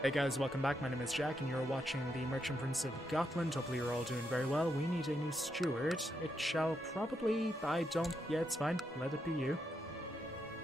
Hey guys, welcome back. My name is Jack, and you're watching the Merchant Prince of Gotland. Hopefully, you're all doing very well. We need a new steward. It shall probably. I don't. Yeah, it's fine. Let it be you.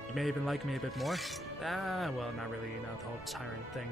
You may even like me a bit more. Ah, well, not really. You know, the whole tyrant thing.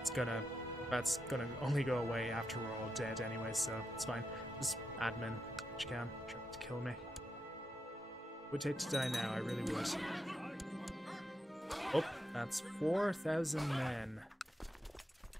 It's gonna. That's gonna only go away after we're all dead anyway, so it's fine. Just admin, you can. Try to kill me. Would hate to die now, I really would. Oh, that's 4,000 men.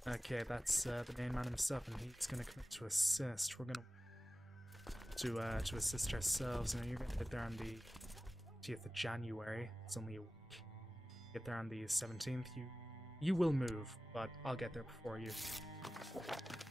Okay, that's uh, the main man himself, and he's gonna come to assist. We're gonna to uh, to assist ourselves. and you're gonna get there on the 20th of January. It's only a week. Get there on the 17th. You you will move, but I'll get there before you.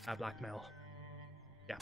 Uh, blackmail. Yeah.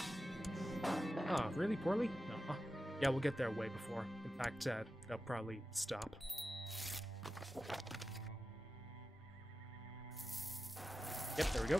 Oh, really poorly? No. Yeah, we'll get there way before. In fact, uh, they'll probably stop. Yep, there we go.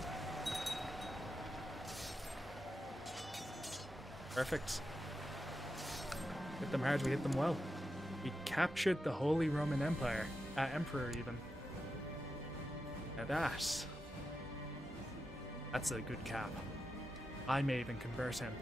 Perfect. Hit them hard, we hit them well. We captured the Holy Roman Empire. Uh, Emperor, even. Now that... That's a good cap. I may even convert him.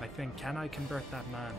I think, can I convert that man?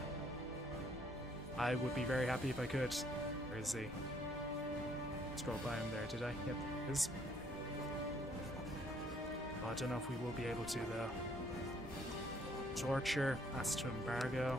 I would be very happy if I could. Where is he? Scroll by him there, did I? Yep, is. Oh, I don't know if we will be able to though. Torture, ask to embargo.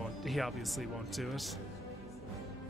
Won't, he obviously won't do it.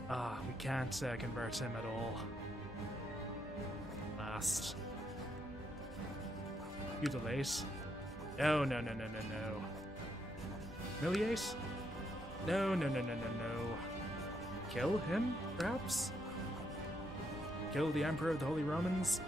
Ah, we can't uh, convert him at all. Last. Mutilate. No, no, no, no, no, no. Humiliate? No, no, no, no, no, no. Kill him, perhaps? Kill the Emperor of the Holy Romans?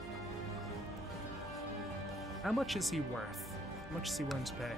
How much is he worth? How much is he willing to pay?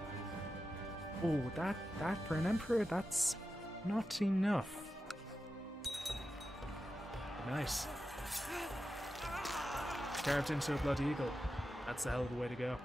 Oh, that, that for an Emperor, that's not enough. Nice. Carved into a Blood Eagle. That's a hell of a way to go.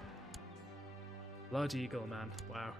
Blood Eagle, man. Wow.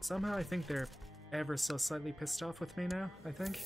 Somehow I think they're ever so slightly pissed off with me now, I think.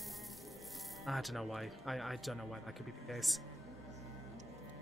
I don't know why. I, I don't know why that could be the case.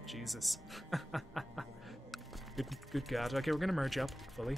Jesus. good, good God. Okay, we're gonna merge up fully.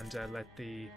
And uh, let the...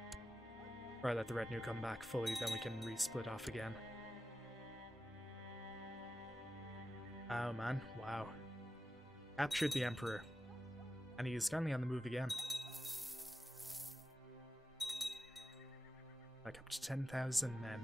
Or let the retinue come back fully, then we can re-split off again. Oh man, wow. Captured the Emperor. And he's currently on the move again. Like up to 10,000 men.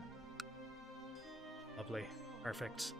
Lovely. Perfect.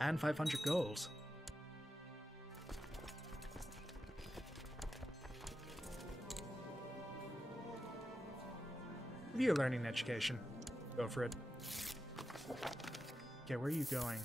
And 500 gold. A learning education. Go for it. Okay, where are you going?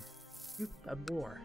You a war.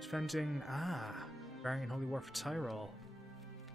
Defending ah, Bavarian Holy War for Tyrol.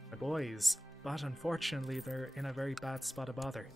My boys. But unfortunately they're in a very bad spot of bother.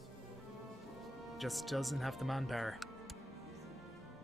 Just doesn't have the manpower.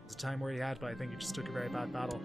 A time where he had, but I think he just took a very bad battle.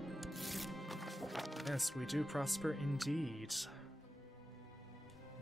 Yes, we do prosper indeed.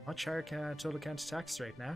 Much higher can, total count tax right now.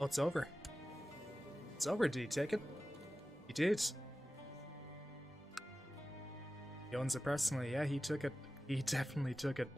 Oh, it's over. It's over. Did he take it? He did. Personally. Yeah, he took it. He definitely took it.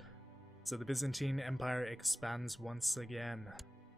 So the Byzantine Empire expands once again.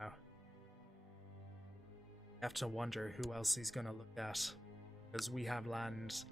Wow. I have to wonder who else he's gonna look at. Because we have land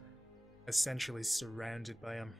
essentially surrounded by him.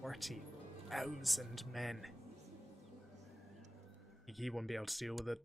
40,000 men. He wouldn't be able to deal with it.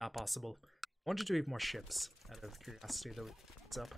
Not possible. I wanted to have more ships, out of curiosity, though it's up.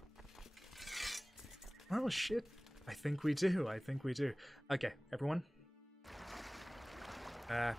Oh shit. I think we do. I think we do. Okay, everyone. Uh,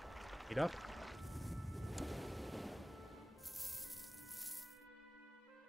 meet up.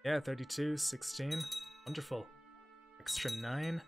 Yeah, 32, 16. Wonderful. Extra 9.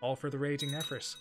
All for the raiding effort.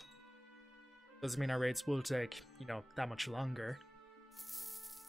Doesn't mean our raids will take, you know, that much longer.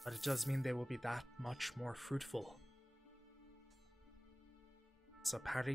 But it does mean they will be that much more fruitful. So Paris,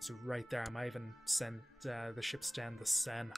So right there, I might even send uh, the ships down the Seine.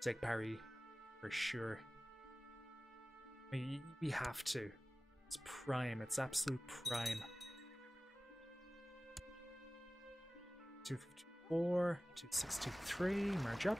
Take Paris for sure. We, we have to. It's prime. It's absolute prime. 254, 263, merge up.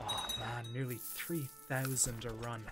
Oh man, nearly 3,000 a run.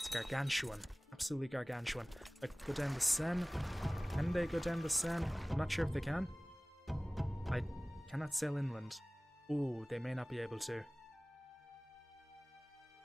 It's gargantuan. Absolutely gargantuan. I go down the Seine. Can they go down the Seine? I'm not sure if they can. I cannot sail inland. Ooh, they may not be able to.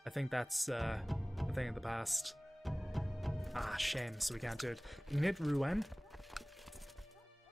I think that's uh, a thing of the past. Ah, shame, so we can't do it. We can hit Rouen.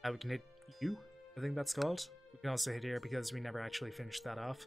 Uh, we can hit you, I think that's called. We can also hit here because we never actually finished that off.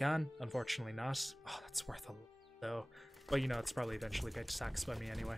Can, unfortunately not. Oh, that's worth a lot, though. But you know, it's probably eventually paid tax by me anyway.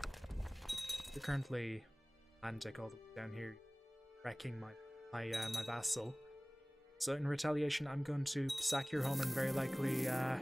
You're currently Atlantic all the way down here, wrecking my my uh, my vassal. So in retaliation, I'm going to sack your home and very likely, uh,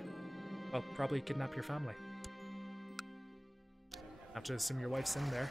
well, probably kidnap your family. Have to assume your wife's in there.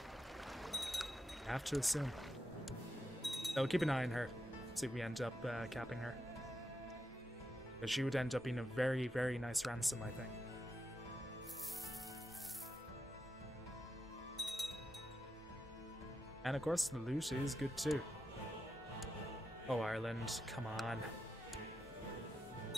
Have to assume. No, keep an eye on her. See if we end up uh, capping her. Because she would end up being a very, very nice ransom, I think. And of course, the loot is good too. Oh, Ireland, come on.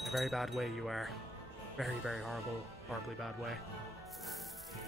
a very bad way you are. Very, very horrible, horribly bad way.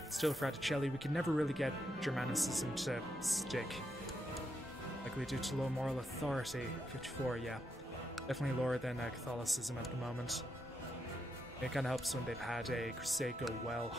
Still, Fraticelli, we can never really get Germanicism to stick. Like we do to low moral authority. 54, yeah. Definitely lower than uh, Catholicism at the moment. It kind of helps when they've had a crusade go well.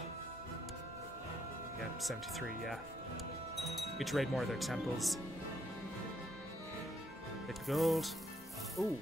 Yeah, 73, yeah. Get to raid more of their temples. The gold. Ooh,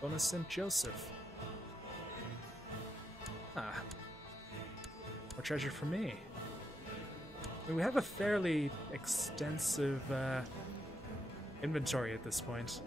bonus St. Joseph. Ah. More treasure for me. I mean, we have a fairly extensive uh, inventory at this point.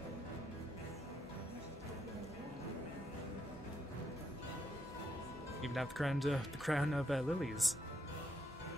Even have the crown, to, the crown of uh, lilies.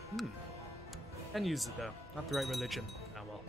Hmm. And use it though. Not the right religion. Ah well.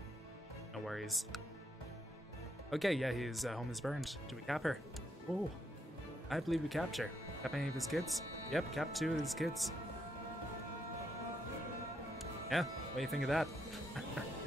No worries. Okay, yeah, his uh, home is burned. Do we cap her? Oh, I believe we capture. her. Cap any of his kids? Yep, cap two of his kids. Yeah, what do you think of that?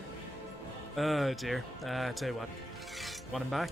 oh dear. Uh, tell you what. Want him back?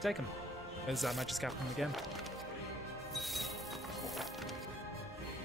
Take him. Because I might just cap him again.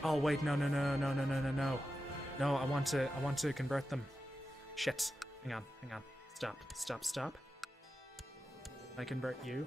Oh wait, no, no, no, no, no, no, no, no. No, I want to, I want to convert them. Shit. Hang on, hang on. Stop, stop, stop. I convert you.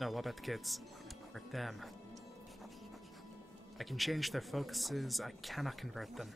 No, what about the kids? Convert them. I can change their focuses, I cannot convert them.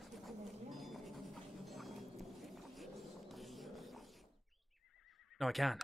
No, I can.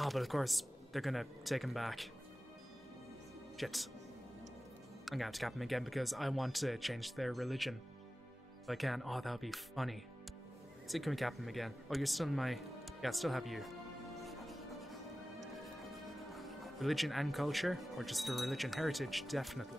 Oh, but of course, they're gonna take him back. Shit. I'm gonna have to cap them again because I want to change their religion. If I can. Oh, that would be funny. Let's see, can we cap them again? Oh, you're still in my... Yeah, I still have you. Religion and culture? Or just the religion heritage? Definitely.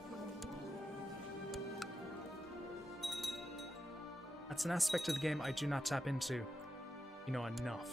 That's an aspect of the game I do not tap into, you know, enough.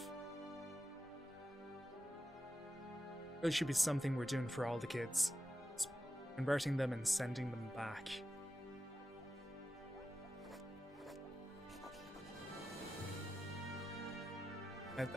It should be something we're doing for all the kids converting them and sending them back.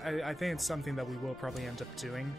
I, I think it's something that we will probably end up doing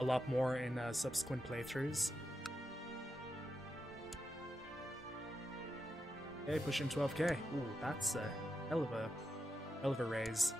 a lot more in uh, subsequent playthroughs. Okay, pushing 12k. Ooh, that's a hell of a, hell of a raise.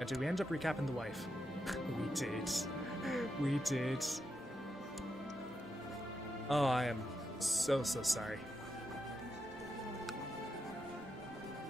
And do we end up recapping the wife? we did. We did. Oh, I am so, so sorry.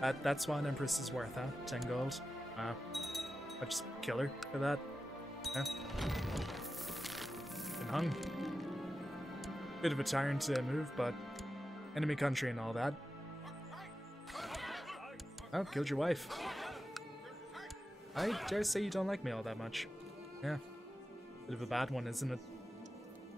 That, that's what an Empress is worth, huh? 10 gold? Wow. I'll just kill her for that. Yeah. Been hung. Bit of a tyrant to move, but enemy country and all that. Oh, killed your wife. I dare say you don't like me all that much. Yeah. Bit of a bad one, isn't it?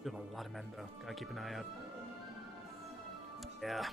We have a lot of men though. Gotta keep an eye out. Yeah.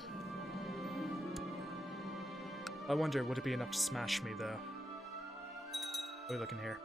I wonder, would it be enough to smash me, though? What are we looking here?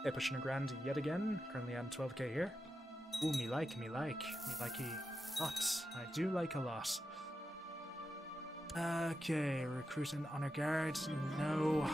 Okay, pushing a grand yet again. Currently on 12k here. Ooh, me like, me like. Me like a lot. I do like a lot. Okay, recruiting honor guard. No.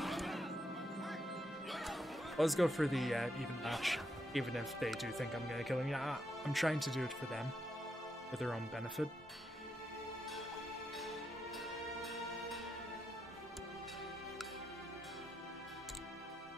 Let's go for the uh, even match, even if they do think I'm gonna kill him. Yeah, I'm trying to do it for them, for their own benefit.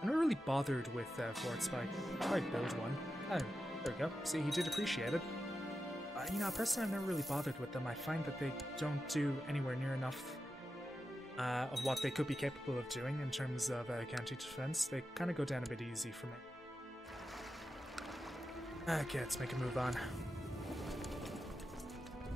I'm not really bothered with uh, Fort Spike. Might build one. Oh, there we go. See, he did appreciate it. Uh, you know, personally, I've never really bothered with them. I find that they don't do anywhere near enough uh, of what they could be capable of doing in terms of uh, county defense. They kind of go down a bit easy for me. Okay, let's make a move on.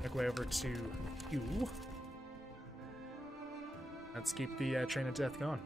Make way over to you. Let's keep the uh, train of death going.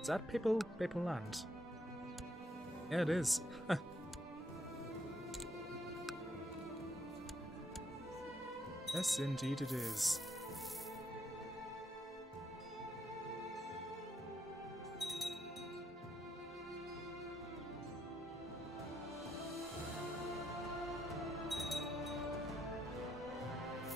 Is that Papal, Papal Land? Yeah, it is. yes, indeed it is.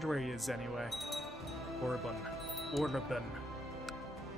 Wonder where he is anyway. Orban. Orban.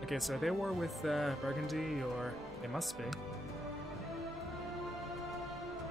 Okay, so they war with uh, Burgundy, or they must be.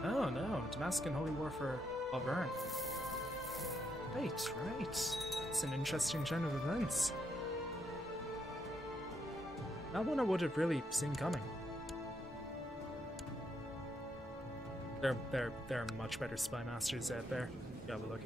Oh no, Damascus Holy War for Auvergne. Right, right. It's an interesting turn of events. Not one I would have really seen coming. There, there, there are much better spy masters out there. You have a look.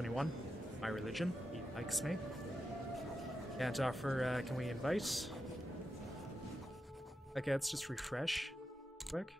21. My religion. He likes me. Can't offer, uh, can we invite? Okay, let's just refresh quick.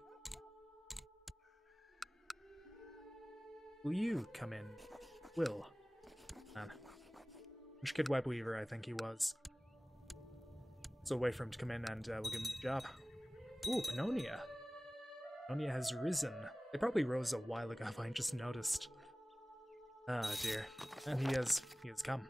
Will you come in? Will. Man. Which kid web weaver I think he was. So wait for him to come in and uh, we'll give him the job. Ooh, Pannonia. Pannonia has risen. They probably rose a while ago, I just noticed. Ah, oh, dear. And he has, he has come.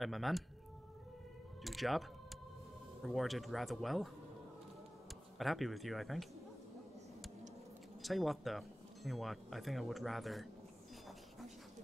Right, my man. Do job. Rewarded rather well. But happy with you, I think. Tell you what, though. You what, I think I would rather...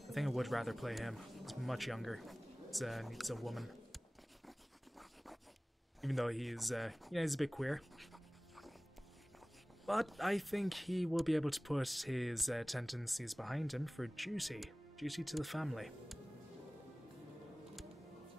I think I would rather play him. He's much younger. He's, uh, needs a woman. Even though he's, uh, you know, he's a bit queer. But I think he will be able to put his uh, tendencies behind him for duty. Duty to the family.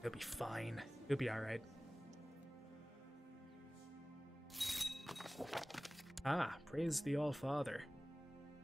He'll be fine. He'll be alright. Ah, praise the All-Father.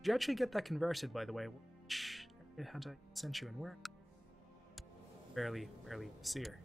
Did you actually get that converted, by the way? Which had I sent you in where? Barely, barely see her.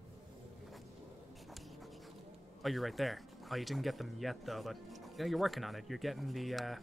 Oh, you're right there. Oh, you didn't get them yet, though, but you know, you're working on it. You're getting the uh,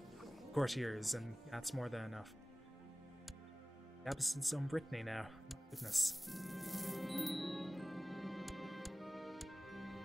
courtiers, and that's more than enough. The absence on Brittany now. Goodness.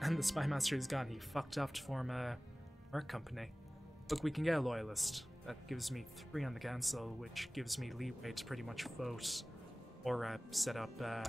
And the spy master is gone. He fucked off to form a work company. Look, we can get a loyalist. That gives me three on the council, which gives me leeway to pretty much vote or uh, set up, uh,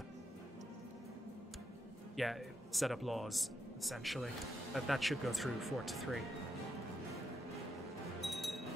yeah, set up laws, essentially. That, that should go through 4 to 3.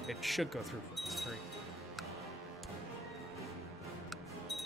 It should go through 4 to 3.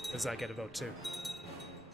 Because I get a vote too.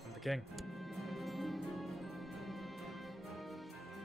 I'm the king.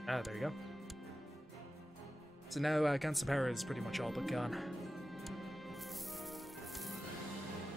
Ah, there you go. So now uh, Gansapara is pretty much all but gone.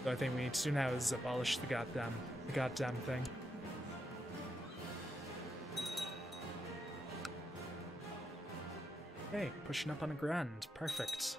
The only thing we need to do now is abolish the goddamn, the goddamn thing. Hey, pushing up on a grand. Perfect.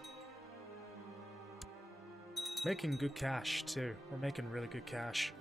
Making good cash, too. We're making really good cash.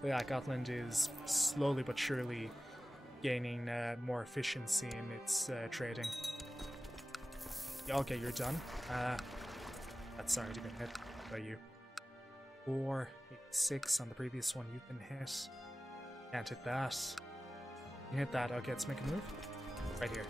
But yeah, Gotland is slowly but surely gaining uh, more efficiency in its uh, trading. Okay, you're done. Uh, that's sorry to be hit by you. Four, six on the previous one. You've been hit. Can't hit that. You hit that. Okay, let's make a move. Right here.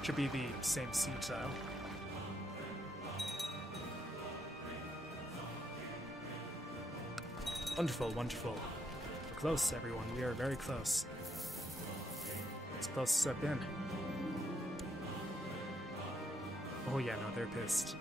Should be the same seed tile. Wonderful, wonderful. We're close, everyone. We are very close. As close as I've been. Oh yeah, no, they're pissed.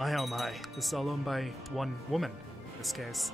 My oh my, this is all owned by one woman, in this case.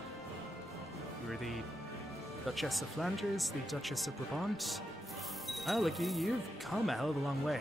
You were the Duchess of Flanders, the Duchess of Brabant. Oh, look, you, you've come a hell of a long way.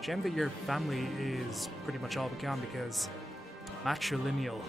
Shame that your family is pretty much all can because matrilineal.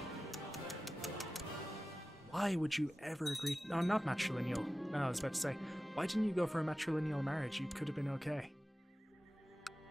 Why would you ever agree? No, not matrilineal. No, I was about to say, why didn't you go for a matrilineal marriage? You could have been okay.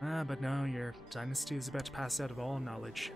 Ah, but no, your dynasty is about to pass out of all knowledge.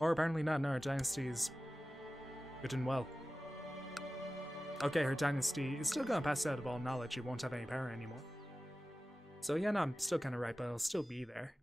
Or apparently not, no, her dynasty is good and well. Okay, her dynasty is still gonna pass out of all knowledge, it won't have any power anymore. So yeah, no, I'm still kinda right, but it'll still be there.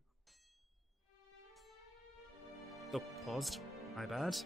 Oh, paused. My bad.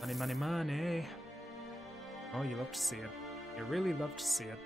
Money, money, money. Oh, you love to see it. You really love to see it.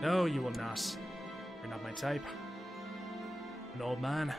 No, you will not. You're not my type. An old man.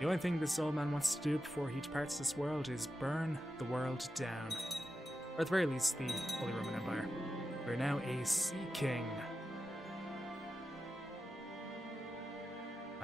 The only thing this old man wants to do before he departs this world is burn the world down. Or at the very least, the Holy Roman Empire. We're now a Sea King.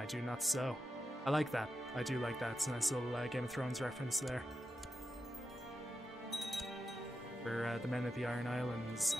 I do not so. I like that. I do like that. It's a nice little uh, Game of Thrones reference there. For uh, the men of the Iron Islands.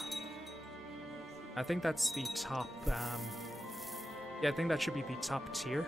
I think that's the top, um... Yeah, I think that should be the top tier.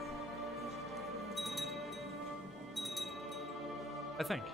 I think.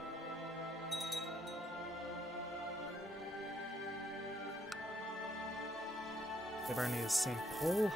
Livornia's St. Paul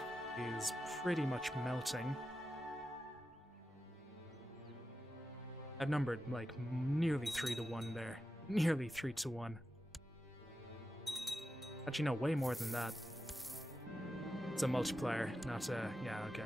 is pretty much melting. I've numbered like nearly 3 to 1 there. Nearly 3 to 1. Actually, no, way more than that. It's a multiplier, not a... yeah, okay.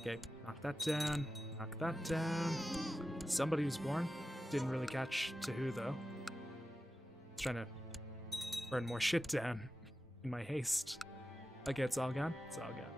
Okay, knock that down, knock that down. Somebody was born. Didn't really catch to who, though. trying to burn more shit down in my haste. Okay, it's all gone? It's all gone.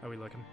How are we looking?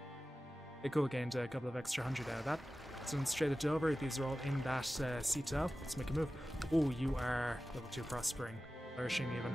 Okay, cool, gained a couple of extra hundred out of that. So straight it over, these are all in that uh. Let's make a move. Oh, you are level 2 prospering. Flourishing even.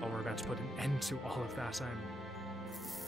Oh, we're about to put an end to all of that. I'm...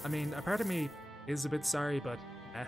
I mean, a part of me is a bit sorry, but eh.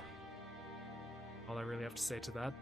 All I really have to say to that.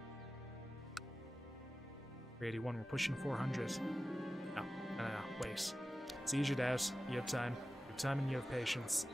381, we're pushing 400. No, no, no, wait. Siege it out, you have time. You have time and you have patience.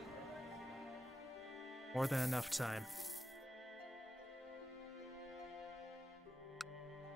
More than enough time.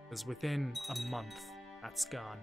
Because within a month, that's gone.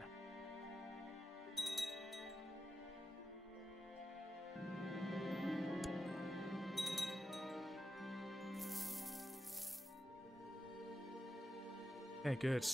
Okay, good.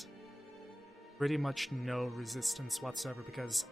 Pretty much no resistance whatsoever because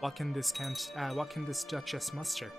what can this count? Uh, what can this Duchess muster?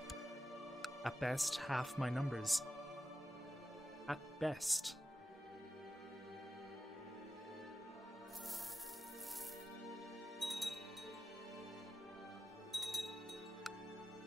At best, half my numbers. At best.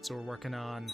So we're working on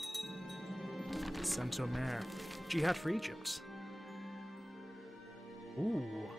Saint-Omer. Jihad for Egypt. Ooh.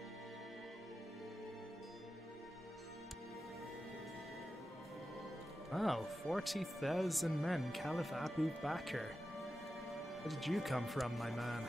Oh, 40,000 men, Caliph Abu Bakr. Where did you come from, my man?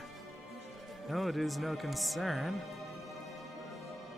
No, it is no concern.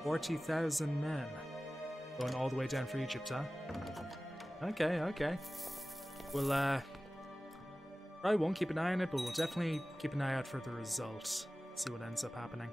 40,000 men. Going all the way down for Egypt, huh? Okay, okay. We'll, uh, probably won't keep an eye on it, but we'll definitely keep an eye out for the results. See what ends up happening.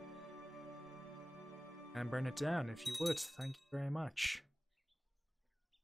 And burn it down, if you would. Thank you very much.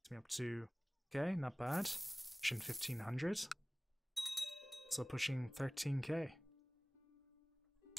Gets me up to... Okay, not bad. Pushing 1500. So pushing 13k.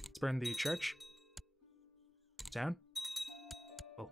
Let's burn the church. Down. Oh.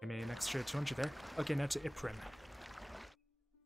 Give me an extra 200 there. Okay, now to Ypres.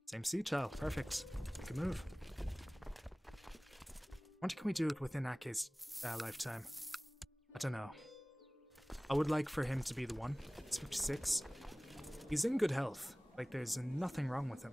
Same sea tile, perfect. Good move. Wonder can we do it within Ake's uh, lifetime? I don't know. I would like for him to be the one. It's 56. He's in good health. Like, there's nothing wrong with him.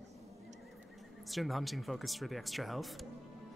Doing the hunting focus for the extra health.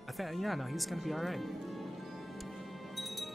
I think, yeah, no, he's gonna be alright.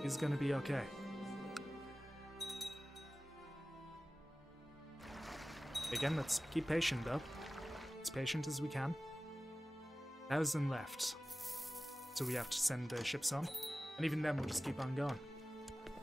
He's gonna be okay. Again, let's keep patient though. As patient as we can. Thousand left. So we have to send the ships on. And even then, we'll just keep on going.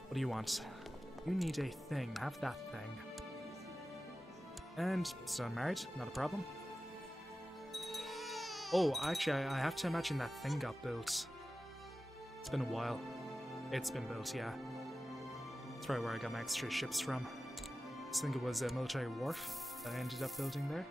What do you want? You need a thing. Have that thing. And still married. Not a problem. Oh, actually, I have to imagine that thing got built. It's been a while. It's been built, yeah. That's probably where I got my extra ships from. I think it was a military wharf that I ended up building there.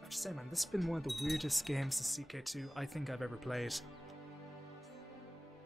I have to say, man, this has been one of the weirdest games of CK2 I think I've ever played.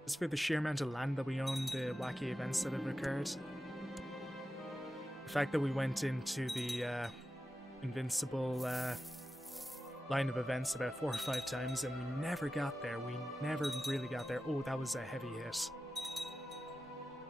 Just for the sheer amount of land that we own, the wacky events that have occurred. The fact that we went into the uh, Invincible uh, line of events about four or five times and we never got there. We never really got there. Oh, that was a heavy hit.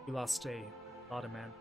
We lost a lot of men.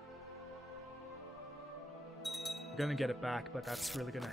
We're gonna get it back, but that's really gonna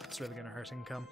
that's really gonna hurt income.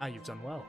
Ah, you've done well.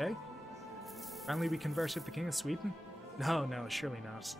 Okay. Finally, we converted the King of Sweden? No, no, surely not.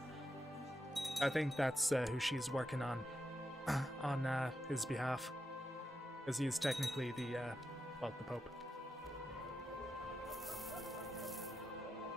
I think that's uh, who she's working on, on uh, his behalf. Because he is technically the, uh, well, the Pope.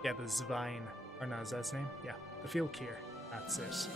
Yeah, the Zvine. Or not, is that his name? Yeah, the Fylkir. That's it.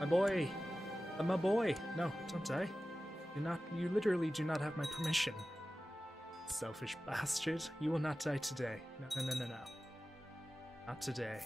My boy! Uh, my boy! No, don't die. You not. You literally do not have my permission. Selfish bastard. You will not die today. No, no, no, no, no. Not today.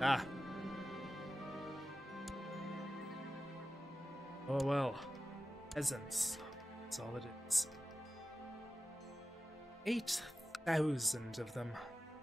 Ah. Oh well. Peasants. That's all it is. 8,000 of them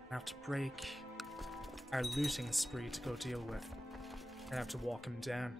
have to break our looting spree to go deal with. I have to walk them down.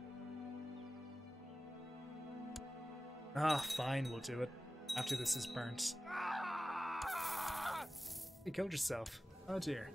Ah, fine, we'll do it. After this is burnt. You killed yourself. Oh dear.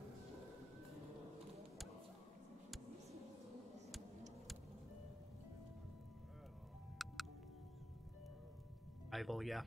Rival, yeah.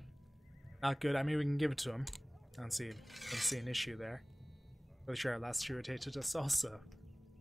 Not good. I mean, we can give it to him. I don't see, don't see an issue there. Really sure our last irritated us also.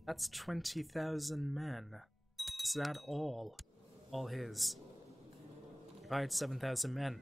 That's 20,000 men. Is that all? All his. Divide 7,000 men.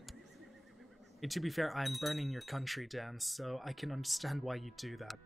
And to be fair, I'm burning your country down, so I can understand why you do that.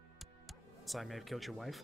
So I may have killed your wife.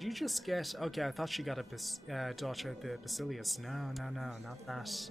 Did you just get... Okay, I thought she got a Bas uh, daughter, the Basilius. No, no, no, not that.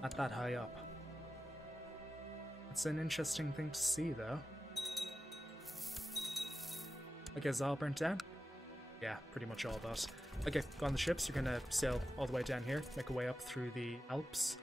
Not that high up. It's an interesting thing to see, though. Okay, is all burnt down? Yeah, pretty much all that. Okay, go on the ships. You're gonna sail all the way down here, make a way up through the Alps,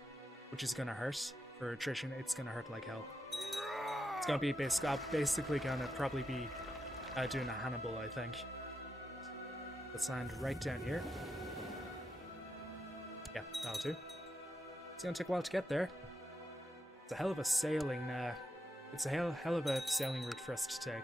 which is gonna hurt. For attrition, it's gonna hurt like hell. It's gonna be basically, basically gonna probably be uh, doing a Hannibal, I think. Let's land right down here. Yeah, that'll do. It's gonna take a while to get there. It's a hell of a sailing, uh, it's a hell, hell of a sailing route for us to take.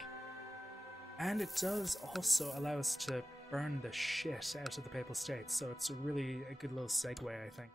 And it does also allow us to burn the shit out of the Papal States, so it's a really a good little segue, I think.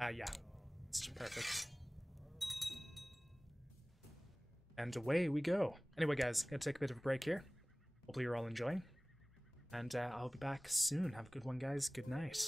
Ah, uh, yeah. It's perfect. And away we go. Anyway, guys, gonna take a bit of a break here. Hopefully you're all enjoying. And uh, I'll be back soon. Have a good one, guys. Good night.